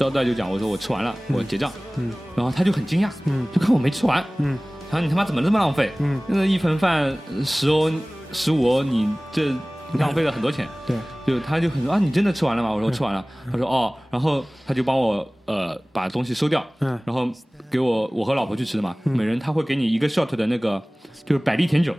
招待就讲，我说我吃完了，我结账。嗯。然后他就很惊讶，嗯。就看我没吃完，嗯。然后你他妈怎么这么浪费？嗯，那一盆饭十欧、十五欧，你这浪费了很多钱。对，就他就很说啊，你真的吃完了吗？我说我吃完了。他说哦，然后他就帮我呃把东西收掉，嗯。然后给我我和老婆去吃的嘛，每人他会给你一个 shot 的那个就是百利甜酒，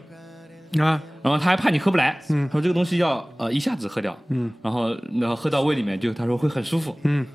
啊。然后他还怕你喝不来，嗯。他说这个东西要呃一下子喝掉，嗯。然后然后喝到胃里面就他说会很舒服。嗯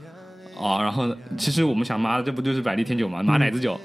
哦，然后其实我们想，妈的，这不就是百利甜酒吗？马奶子酒，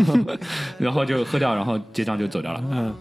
然后就喝掉，然后结账就走掉了，嗯，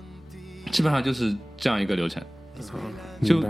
基本上就是这样一个流程。就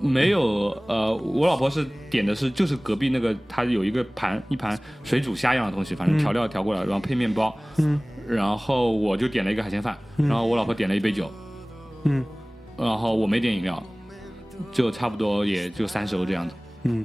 没有呃，我老婆是点的是就是隔壁那个，她有一个盘一盘水煮虾一样的东西，反正嗯。调料调过来，然后配面包，嗯。然后我就点了一个海鲜饭，嗯。然后我老婆点了一杯酒，嗯。然后我没点饮料，就差不多也就三十欧这样子。嗯，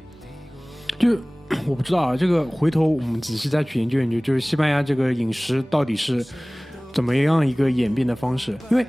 就我不知道啊，这个回头我们仔细再去研究研究，就是西班牙这个饮食到底是怎么样一个演变的方式，因为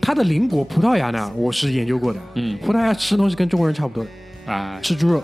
它的邻国葡萄牙呢，我是研究过的，嗯葡萄牙吃东西跟中国人差不多的。啊，吃猪肉，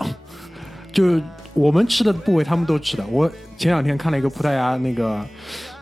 就我们吃的部位他们都吃的。我前两天看了一个葡萄牙那个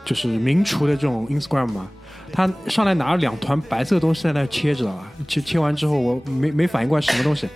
就是名厨的这种 Instagram 嘛，他上来拿了两团白色的东西在那切，知道吧？切切完之后我没没反应过来什么东西，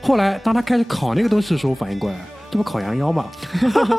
后来当他开始烤那个东西的时候，我反应过来，这不烤羊腰嘛，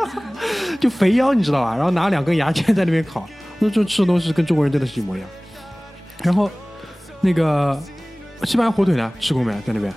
就肥腰你知道吧？然后拿两根牙签在那边烤，那这吃的东西跟中国人真的是一模一样。然后那个西班牙火腿呢，吃过没？在那边？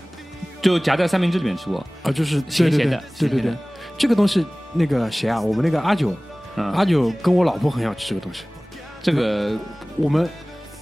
就夹在三明治里面吃过。啊，就是咸咸的对对对这个东西那个谁啊，我们那个阿九，嗯，阿九跟我老婆很想吃这个东西。这个我们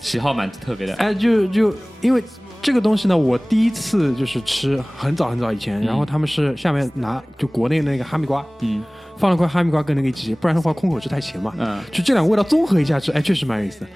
喜好蛮特别的。哎，就就因为这个东西呢，我第一次就是吃，很早很早以前，嗯然后他们是下面拿就国内那个哈密瓜，嗯放了块哈密瓜跟那个一起，不然的话空口吃太咸嘛。嗯就这两个味道综合一下吃，哎，确实蛮有意思的。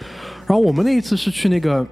然后我们那一次是去那个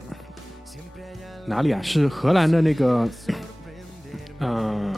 哪里啊？是荷兰的那个，呃，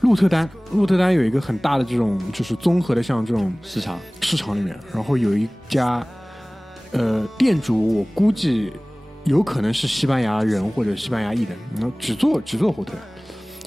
鹿特丹。鹿特丹有一个很大的这种，就是综合的像这种市场市场里面，然后有一家，呃，店主我估计有可能是西班牙人或者西班牙裔的，然后只做只做火腿，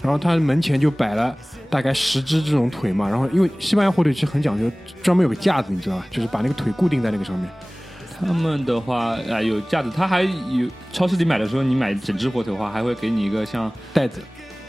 然后他门前就摆了大概十只这种腿嘛，然后因为西班牙火腿其实很讲究，专门有个架子，你知道吧？就是把那个腿固定在那个上面。他们的话啊、有架子，他还有超市里买的时候，你买整只火腿的话，还会给你一个像袋子，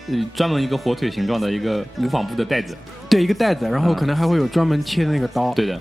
呃专门一个火腿形状的一个无纺布的袋子。对，一个袋子，然后啊可能还会有专门切的那个刀，对的，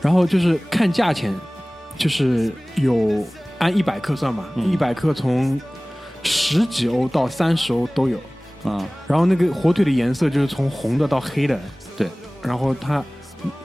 然后就是看价钱，就是有按一百克算嘛，嗯一百、克从十几欧到三十欧都有。啊、然后那个火腿的颜色就是从红的到黑的，对。然后他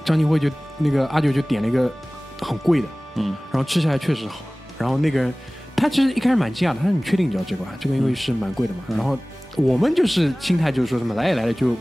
张金辉就那个阿九就点了一个很贵的，嗯然后吃下来确实好。然后那个人他其实一开始蛮惊讶的，他说：“你确定你要这个啊？这个因为是蛮贵的嘛。嗯然后我们就是心态就是说什么来也来了就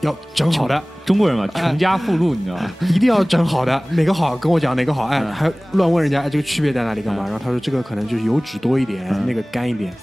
要整好的，中国人嘛，哎穷家富路，你知道吧？一定要整好的，哪个好跟我讲哪个好，哎，嗯还乱问人家哎这个区别在哪里干嘛？嗯然后他说这个可能就是油脂多一点，嗯那个干一点，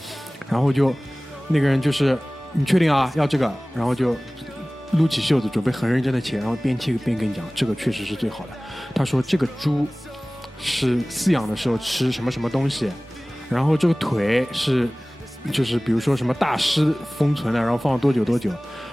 然后就那个人就是你确定啊要这个，然后就撸起袖子准备很认真的切，然后边切边跟你讲这个确实是最好的。他说这个猪是饲养的时候吃什么什么东西，然后这个腿是就是比如说什么大师封存的，然后放了多久多久。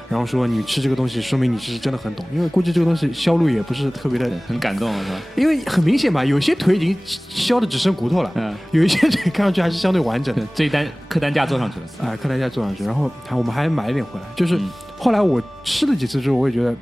然后说你吃这个东西，说明你是真的很懂，因为估计这个东西销路也不是特别的，很感动，是吧？因为很明显嘛，有些腿已经削的只剩骨头了，嗯，有一些腿看上去还是相对完整的对。这一单客单价做上去了。啊、客单价做上去，然后还我们还买了点回来。就是嗯后来我吃了几次之后，我也觉得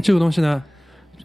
这个东西呢，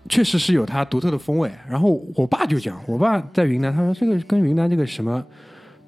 确实是有它独特的风味。然后我爸就讲，我爸在云南，他说这个跟云南这个什么，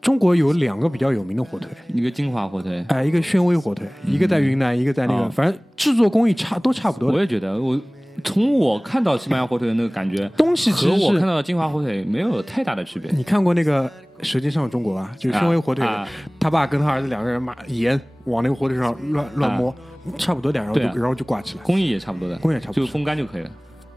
中国有两个比较有名的火腿，一个金华火腿，哎、一个宣威火腿，一个在云南，一个在那个，哦反正制作工艺差都差不多。我也觉得，我从我看到西班牙火腿的那个感觉，东西其和实我看到的金华火腿没有太大的区别。你看过那个《舌尖上的中国》吧？就宣威火腿，啊他爸跟他儿子两个人把盐往那个火腿上乱乱摸，差不多点，然后就、啊然后就挂起来。工艺也差不多的，工艺也差不多就风干就可以了。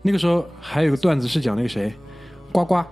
那个时候还有个段子是讲那个谁，呱呱，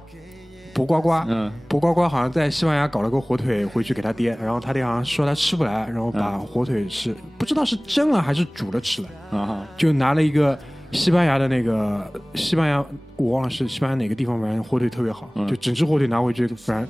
博呱呱，嗯，博呱呱好像在西班牙搞了个火腿回去给他爹，然后他爹好像说他吃不来，然后把火腿是、不知道是蒸了还是煮了吃了，啊哈，就拿了一个西班牙的那个西班牙，我忘了是西班牙哪个地方，反正火腿特别好，嗯。就整只火腿拿回去，反正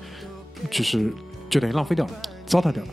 就是就等于浪费掉了，糟蹋掉了。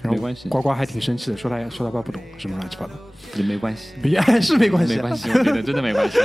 然后没关系。呱呱还挺生气的，说他说他爸不懂什么乱七八糟，也没关系，也是没关系、啊，没关系，我觉得真的没关系。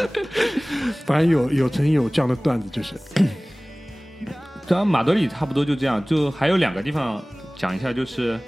反正有有曾经有这样的段子，就是然后马德里差不多就这样，就还有两个地方讲一下，就是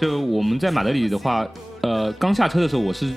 就我们在马德里的话，呃，刚下车的时候我是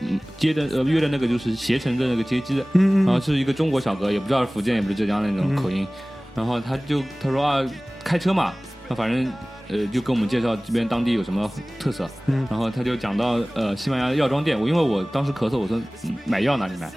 嗯接的呃约的那个就是携程的那个接机的，嗯然后是一个中国小哥，也不知道是福建也不是浙江那种口音，然后他就他说啊开车嘛，那反正呃就跟我们介绍这边当地有什么特色，嗯。然后他就讲到呃西班牙药妆店，我因为我当时咳嗽，我说、嗯买药哪里买？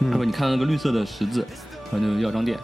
他说嗯你看到那个绿色的十字，然后那个药妆店，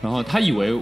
然后他以为，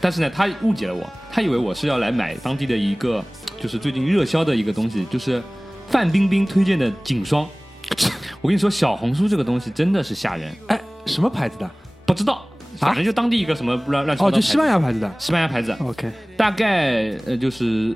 但是呢他误解了我，他以为我是要来买当地的一个就是最近热销的一个东西，就是范冰冰推荐的颈霜。我跟你说，小红书这个东西真的是吓人，哎什么牌子的？不知道，反正就当地一个什么乱乱七八哦，糟就西班牙牙牌子的。西班牙牌子，OK，大概呃就是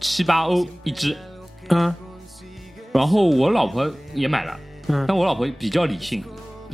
七八欧一支。嗯然后我老婆也买了，嗯但我老婆比较理性，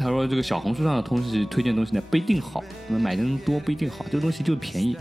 她说这个小红书上的东西推荐东西呢不一定好，那么买的人多不一定好，这个东西就便宜。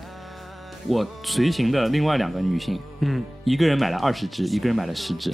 我随行的另外两个女性，嗯，一个人买了二十支，一个人买了十支。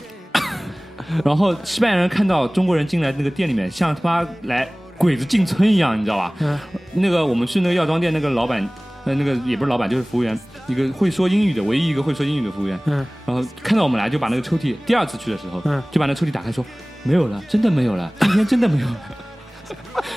然后西班牙人看到中国人进来那个店里面，像他妈来鬼子进村一样，你知道吧？嗯那个我们去那个药妆店，那个老板，呃，那个也不是老板，就是服务员，一个会说英语的，唯一一个会说英语的服务员。嗯然后看到我们来，就把那个抽屉，第二次去的时候，嗯就把那抽屉打开说，没有了，真的没有了，今天真的没有了。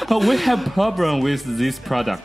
啊 We have problem with this product。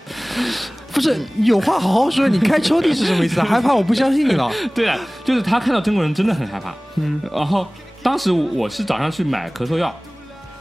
不是有话好好说，你开抽屉是什么意思啊？害怕我不相信你了。对啊，就是他看到中国人真的很害怕。嗯然后当时我是早上去买咳嗽药，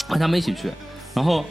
和他们一起去。然后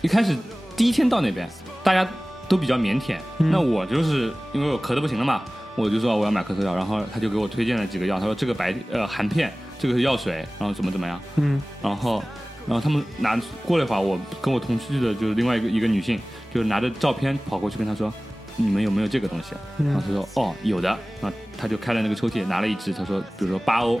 一开始第一天到那边，大家都比较腼腆。嗯那我就是因为我咳的不行了嘛，我就说我要买咳嗽药，然后他就给我推荐了几个药，他说这个白呃含片，这个是药水，然后怎么怎么样，嗯然后然后他们拿过了一会儿，我跟我同去的就是另外一个一个女性，就是拿着照片跑过去跟他说。你们有没有这个东西？然后嗯他说哦有的，然后他就开了那个抽屉，拿了一支，他说比如说八欧，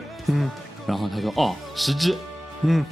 嗯然后他说哦十支，嗯，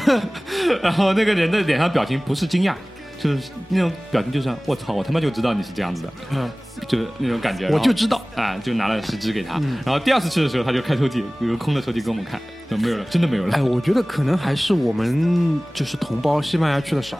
然后那个人的脸上表情不是惊讶，就是那种表情，就是我操，我他妈就知道你是这样子的，嗯，就是那种感觉。我就知道，啊，就拿了十支给他。嗯。然后第二次去的时候，他就开抽屉，有个空的抽屉给我们看，就 没有了，真的没有了。哎，我觉得可能还是我们就是同胞西班牙去的少。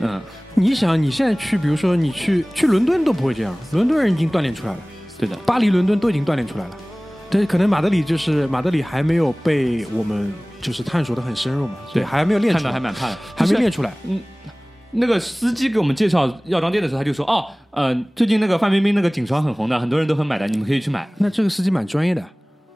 嗯，你想，你现在去，比如说你去去伦敦都不会这样，伦敦人已经锻炼出来了，对的，巴黎、伦敦都已经锻炼出来了。但是，可能马德里就是马德里还没有被我们就是探索的很深入嘛，对还没有练看出来，到还蛮怕的，还没练出来。嗯那个司机给我们介绍药妆店的时候，他就说：“哦，呃，最近那个范冰冰那个颈霜很红的，很多人都很买的，你们可以去买。那这个司机蛮专业的，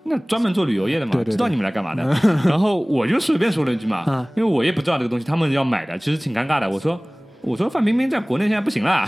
那专门做旅游业的嘛，对对对知道你们来干嘛的。然后我就随便说了一句嘛，啊因为我也不知道这个东西，他们要买的，其实挺尴尬的。我说。我说范冰冰在国内现在不行了，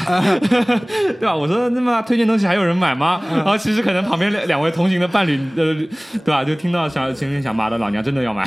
对吧？我说那么推荐东西还有人买吗？然后其实可能旁边两两位同行的伴侣，呃，对吧？就听到想心里想，妈的，老娘真的要买。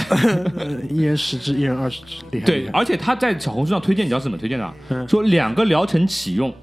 呃 一人十支，一人二十支，厉害。对，而且他在小红书上推荐，你知道是怎么推荐的说两个疗程启用，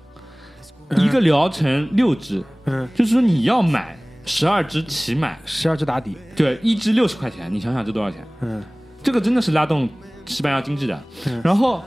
一个疗程六支，嗯，就是说你要买十二支起买，十二支打底，对，一支六十块钱，你想想这多少钱？嗯这个真的是拉动西班牙经济的。嗯然后，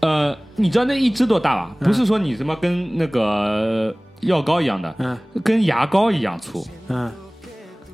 呃，你知道那一支多大吧？嗯不是说你什么跟那个药膏一样的，嗯跟牙膏一样粗，嗯，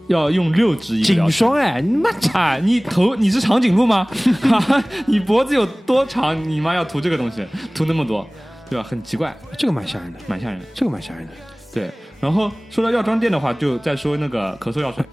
要用六支一。颈霜哎，你妈啊，你头你是长颈鹿吗？啊 你脖子有多长？你妈要涂这个东西，涂那么多，对吧？很奇怪，这个蛮吓人的，蛮吓人的。这个蛮吓人的。对，然后说到药妆店的话，就再说那个咳嗽药水。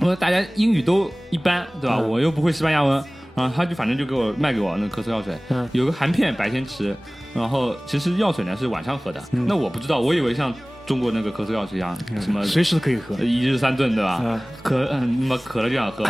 我说大家英语都一般，对吧？嗯我又不会西班牙文，啊，他就反正就给我卖给我那个咳嗽药水，嗯有个含片白天吃，然后其实药水呢是晚上喝的。嗯那我不知道，我以为像中国那个咳嗽药水一样，什么随时可以喝呃。一日三顿，对吧？啊渴嗯，那么渴了就想喝，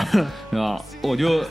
对吧？我就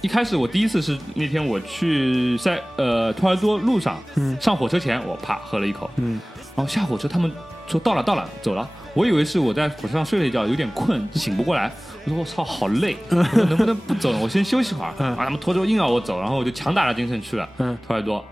一开始我第一次是那天我去在呃托儿多路上，嗯上火车前我啪喝了一口，嗯然后下火车他们说到了到了走了，我以为是我在火车上睡了一觉有点困醒不过来，我说我操好累，我说能不能不走了？我先休息会儿，嗯啊他们拖着硬要我走，然后我就强打了精神去了嗯。托尔多。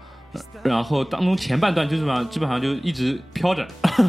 然后当中前半段就是基本上基本上就一直飘着，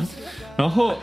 然后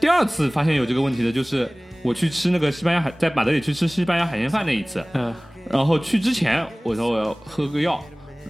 第二次发现有这个问题的就是我去吃那个西班牙海，在马德里去吃西班牙海鲜饭那一次，嗯。然后去之前我说我要喝个药，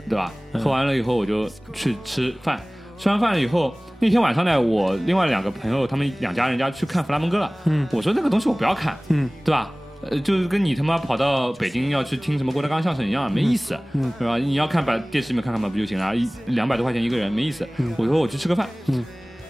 对吧？喝完了以后我就去吃饭，吃完饭了以后那天晚上呢，我另外两个朋友他们两家人家去看弗拉门戈了，嗯我说那个东西我不要看，嗯对吧？呃，就是跟你他妈跑到北京要去听什么郭德纲相声一样，没意思，嗯对吧？你要看把电视里面看看嘛，不就行了？一两百多块钱一个人，没意思。嗯我说我去吃个饭，嗯，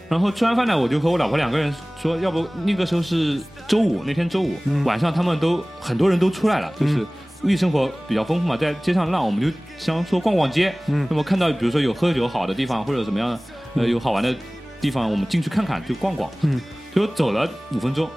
然后吃完饭呢，我就和我老婆两个人说，要不那个时候是周五，那天周五、嗯晚上，他们都很多人都出来了，就是夜生活比较丰富嘛，在街上浪，我们就想说逛逛街，嗯那么看到比如说有喝酒好的地方，或者怎么样，呃，有好玩的地方，我们进去看看，就逛逛。嗯，结果走了五分钟，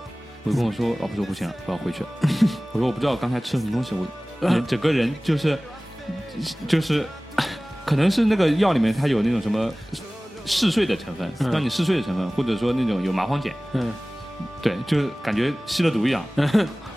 我就跟我说，老婆说不行了，我要回去了。我说我不知道刚才吃了什么东西，我整个人就是就是可能是那个药里面它有那种什么嗜睡的成分，嗯让你嗜睡的成分，或者说那种有麻黄碱，嗯对，就是感觉吸了毒一样。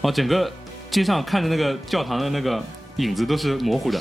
哦，整个街上看着那个教堂的那个影子都是模糊的。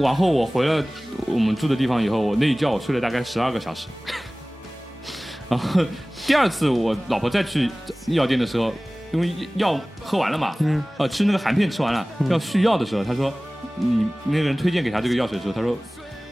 往后我回了我们住的地方以后，我那一觉我睡了大概十二个小时。然后第二次我老婆再去药店的时候，因为药喝完了嘛，嗯。呃，吃那个含片吃完了，要续药的时候，他说，你那个人推荐给她这个药水的时候，他说，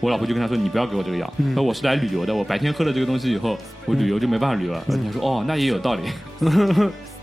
我老婆就跟他说，你不要给我这个药，嗯。说我是来旅游的，我白天喝了这个东西以后，我旅游就没办法旅游了。人家说，哦，那也有道理，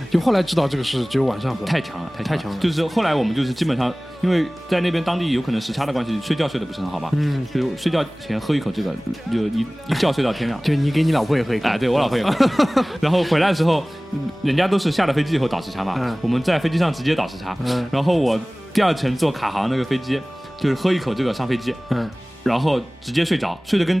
就后来知道这个是只有晚上喝，太强了，太太强了。就是后来我们就是基本上，因为在那边当地有可能时差的关系，睡觉睡得不是很好嘛，嗯，就睡觉前喝一口这个，就一一觉睡到天亮。就你给你老婆也喝一口，哎，对我老婆也喝，然后回来的时候，嗯人家都是下了飞机以后倒时差嘛，嗯我们在飞机上直接倒时差。嗯。然后我第二层坐卡航那个飞机，就是喝一口这个上飞机，嗯。然后直接睡着，睡得跟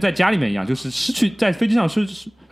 在家里面一样，就是失去在飞机上睡，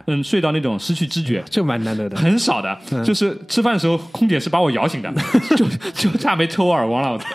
嗯，睡到那种失去知觉。这蛮难得的，很少的，嗯就是吃饭的时候，空姐是把我摇醒的，就就差没抽我耳光了。我操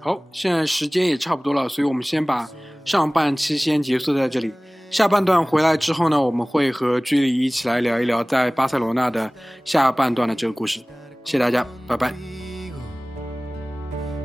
好，现在时间也差不多了，所以我们先把上半期先结束在这里。下半段回来之后呢，我们会和居里一起来聊一聊在巴塞罗那的下半段的这个故事。谢谢大家，拜拜。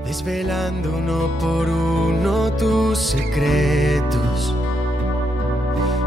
desvelando uno por uno tus secretos,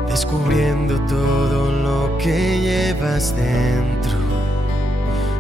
descubriendo todo lo que llevas dentro.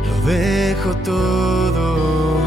Lo dejo todo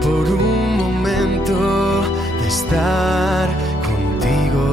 por un momento de estar contigo.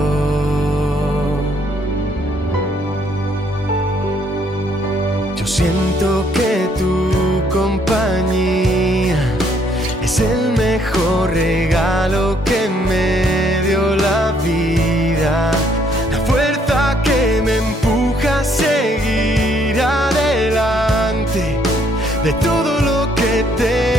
Yo siento que tu compañía es el mejor regalo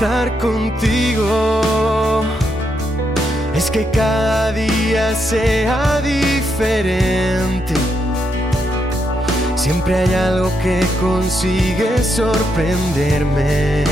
Estar contigo es que cada día sea diferente. Siempre hay algo que consigue sorprenderme.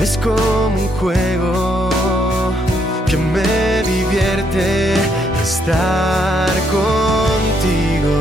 Es como un juego que me divierte estar contigo.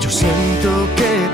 Yo siento que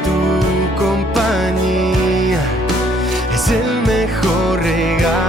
compañía el mejor regalo